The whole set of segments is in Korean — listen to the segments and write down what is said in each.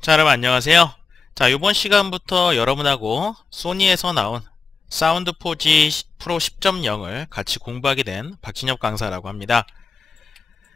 자 여러분 안녕하세요. 자 이번 시간부터 여러분하고 소니에서 나온 사운드 포지 프로 10.0을 같이 공부하게 된 박진엽 강사라고 합니다.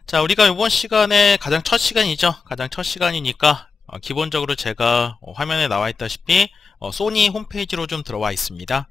자 우리가 이번 시간에 가장 첫 시간이죠. 가장 첫 시간이니까 어, 기본적으로 제가 어, 화면에 나와 있다시피 어, 소니 홈페이지로 좀 들어와 있습니다.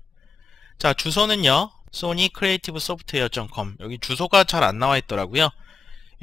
자 주소는요. 소니 크리에이티브 소프트웨어.com 여기 주소가 잘 안 나와 있더라고요.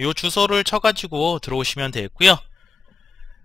이 주소를 쳐가지고 들어오시면 되겠고요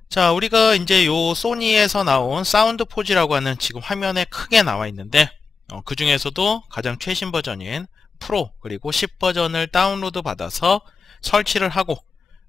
자 우리가 이제 요 소니에서 나온 사운드 포지라고 하는 지금 화면에 크게 나와 있는데 어, 그 중에서도 가장 최신 버전인 프로 그리고 10 버전을 다운로드 받아서 설치를 하고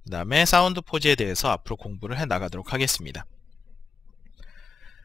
그 다음에 사운드 포지에 대해서 앞으로 공부를 해 나가도록 하겠습니다.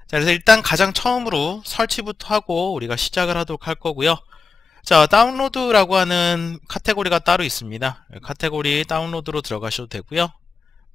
자 그래서 일단 가장 처음으로 설치부터 하고 우리가 시작을 하도록 할 거고요. 자 다운로드라고 하는 카테고리가 따로 있습니다. 카테고리 다운로드로 들어가셔도 되고요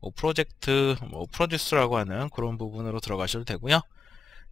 뭐 프로젝트, 뭐 프로듀스라고 하는 그런 부분으로 들어가셔도 되고요.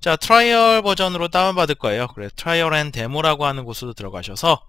자, 트라이얼 버전으로 다운받을 거예요. 그래서 트라이얼 앤 데모라고 하는 곳으로 들어가셔서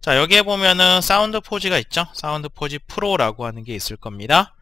자, 여기에 보면은 사운드 포지가 있죠. 사운드 포지 프로라고 하는 게 있을 겁니다.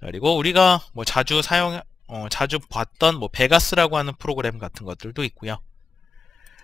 자, 그리고 우리가 뭐 자주 사용 어, 자주 봤던 뭐 베가스라고 하는 프로그램 같은 것들도 있고요.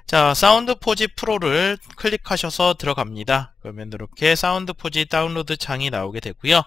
자, 사운드 포지 프로를 클릭하셔서 들어갑니다. 그러면 이렇게 사운드 포지 다운로드 창이 나오게 되고요.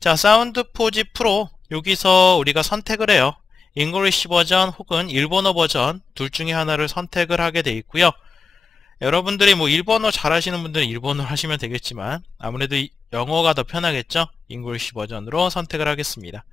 자, 사운드 포지 프로 여기서 우리가 선택을 해요. 잉글리시 버전 혹은 일본어 버전 둘 중에 하나를 선택을 하게 돼 있고요. 여러분들이 뭐 일본어 잘하시는 분들은 일본어 하시면 되겠지만 아무래도 영어가 더 편하겠죠. 잉글리시 버전으로 선택을 하겠습니다.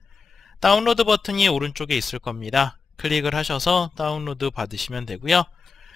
다운로드 버튼이 오른쪽에 있을 겁니다. 클릭을 하셔서 다운로드 받으시면 되고요.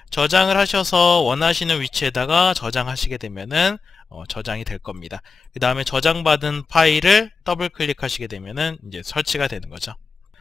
저장을 하셔서 원하시는 위치에다가 저장하시게 되면은 어, 저장이 될 겁니다. 그 다음에 저장받은 파일을 더블 클릭하시게 되면은 이제 설치가 되는 거죠.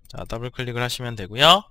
자, 더블 클릭을 하시면 되고요.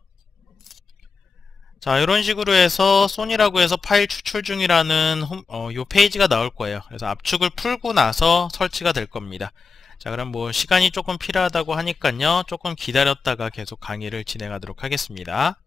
자, 이런 식으로 해서 소니라고 해서 파일 추출 중이라는 홈, 어, 요 페이지가 나올 거예요. 그래서 압축을 풀고 나서 설치가 될 겁니다. 자, 그럼 뭐 시간이 조금 필요하다고 하니까요. 조금 기다렸다가 계속 강의를 진행하도록 하겠습니다.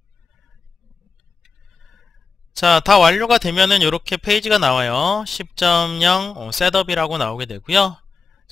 자, 다 완료가 되면은 이렇게 페이지가 나와요. 10.0 어, 셋업이라고 나오게 되고요.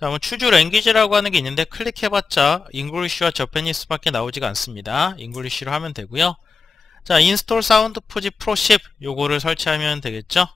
자, 뭐 추주 랭귀지라고 하는 게 있는데 클릭해봤자 잉글리쉬와 저페니스밖에 나오지가 않습니다. 잉글리쉬로 하면 되고요. 자, 인스톨 사운드 포지 프로 10 요거를 설치하면 되겠죠.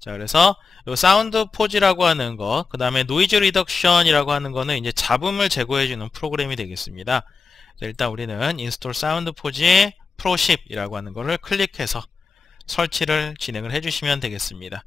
자, 그래서 요 사운드 포지라고 하는 거, 그 다음에 노이즈 리덕션이라고 하는 거는 이제 잡음을 제거해주는 프로그램이 되겠습니다. 자, 일단 우리는 인스톨 사운드 포지 프로 10이라고 하는 거를 클릭해서 설치를 진행을 해주시면 되겠습니다.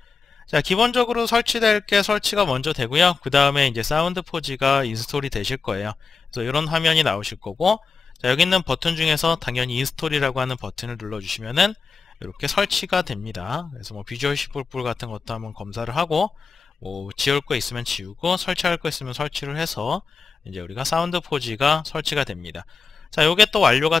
자, 기본적으로 설치될 게 설치가 먼저 되고요. 그 다음에 이제 사운드 포지가 인스톨이 되실 거예요. 그래서 이런 화면이 나오실 거고, 자, 여기 있는 버튼 중에서 당연히 인스톨이라고 하는 버튼을 눌러주시면은 이렇게 설치가 됩니다. 그래서 뭐 비주얼 시볼풀 같은 것도 한번 검사를 하고, 뭐 지울 거 있으면 지우고, 설치할 거 있으면 설치를 해서 이제 우리가 사운드 포지가 설치가 됩니다. 자, 요게 또 완료가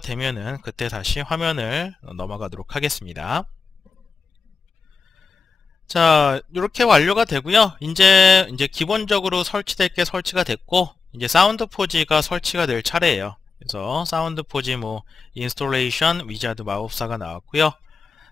되면은 그때 다시 화면을 넘어가도록 하겠습니다. 자, 이렇게 완료가 되고요. 이제 이제 기본적으로 설치될 게 설치가 됐고 이제 사운드 포지가 설치가 될 차례예요. 그래서 사운드 포지 뭐 인스톨레이션 위자드 마법사가 나왔고요.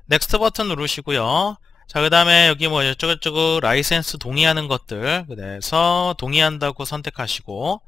넥스트 버튼 누르시고요. 자, 그 다음에 여기 뭐 이쪽저쪽 라이센스 동의하는 것들 그래서 동의한다고 선택하시고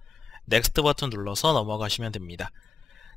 넥스트 버튼 눌러서 넘어가시면 됩니다.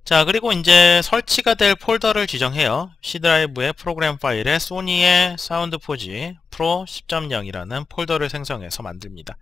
자 그리고 이제 설치가 될 폴더를 지정해요. C 드라이브의 프로그램 파일에 소니의 사운드 포지 프로 10.0이라는 폴더를 생성해서 만듭니다.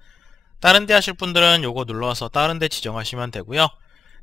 다른 데 하실 분들은 요거 눌러서 다른 데 지정하시면 되고요.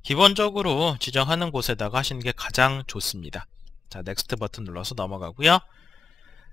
기본적으로 지정하는 곳에다가 하시는 게 가장 좋습니다. 자 넥스트 버튼 눌러서 넘어가고요.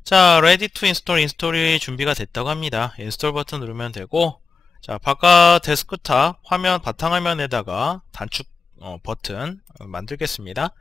자 ready to 인스톨이 준비가 됐다고 합니다. 인스톨 버튼 누르면 되고 자 바깥 데스크탑 화면 바탕화면에다가 단축 어, 버튼 만들겠습니다.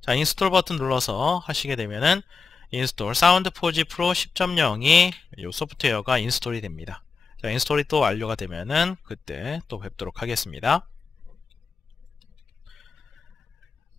자, 인스톨 버튼 눌러서 하시게 되면은 인스톨 사운드 포지 프로 10.0이 이 소프트웨어가 인스톨이 됩니다. 자, 인스톨이 또 완료가 되면은 그때 또 뵙도록 하겠습니다.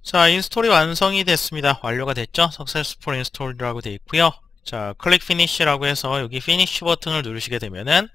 자, 인스톨이 완성이 됐습니다. 완료가 됐죠? Successful Install이라고 되어 있고요. 자, 클릭 피니쉬라고 해서 여기 피니쉬 버튼을 누르시게 되면은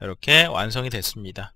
이렇게 완성이 됐습니다.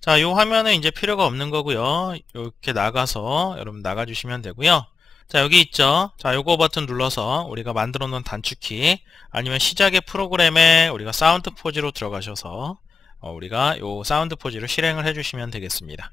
자, 이 화면은 이제 필요가 없는 거고요. 이렇게 나가서 여러분 나가 주시면 되고요. 자, 여기 있죠. 자, 요거 버튼 눌러서 우리가 만들어 놓은 단축키 아니면 시작의 프로그램에 우리가 사운드 포지로 들어가셔서 어, 우리가 요 사운드 포지를 실행을 해 주시면 되겠습니다.